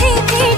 थी थी